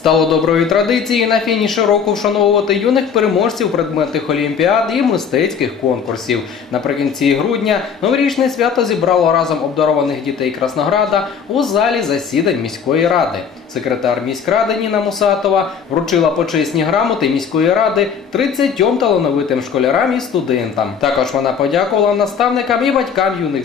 Стало доброю традицією на фініші року вшановувати юних переможців предметних олімпіад і мистецьких конкурсів. Наприкінці грудня новорічне свято зібрало разом обдарованих дітей Краснограда у залі засідань міської ради. Секретар міськради Ніна Мусатова вручила почесні грамоти міської ради 30 талановитим школярам і студентам. Також вона подякувала наставникам і батькам юних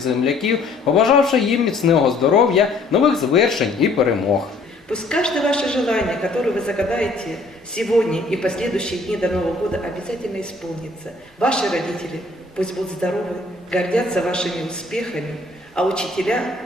земляків, побажавши їм міцного здоров'я, нових звершень і перемог. Пусть каждое ваше желание, которое вы загадаете сегодня и последующие дни до Нового года, обязательно исполнится. Ваши родители пусть будут здоровы, гордятся вашими успехами, а учителя,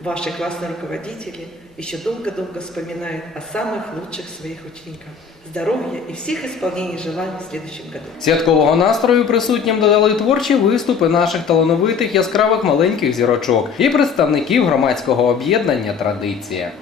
ваши классные руководители еще долго-долго вспоминают о самых лучших своих учениках. Здоровья и всех исполнений желаний в следующем году. Святкового настрою присутнім додали творчі виступи наших талановитих яскравих маленьких зірочок і представників громадського об'єднання Традиція.